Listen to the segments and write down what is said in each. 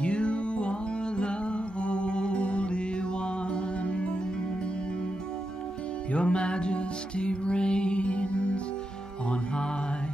You are the Holy One. Your majesty reigns on high.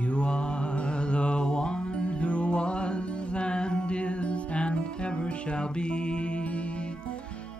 You are the one who was and is and ever shall be.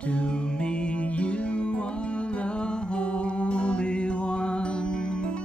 To me, you are the Holy One.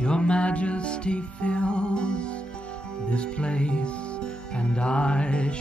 Your majesty fills this place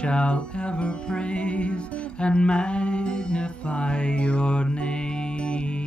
shall ever praise and magnify your name.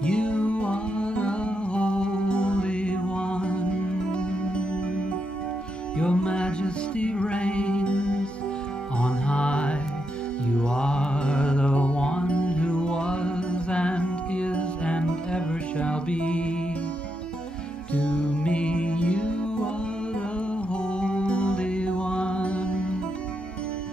You are the Holy One. Your majesty reigns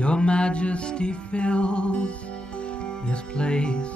Your majesty fills this place,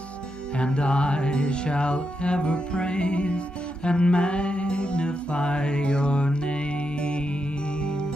and I shall ever praise and magnify your name.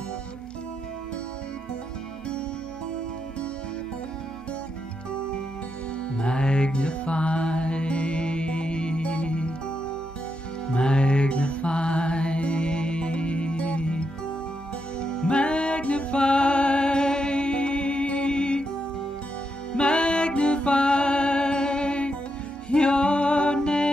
Magnify,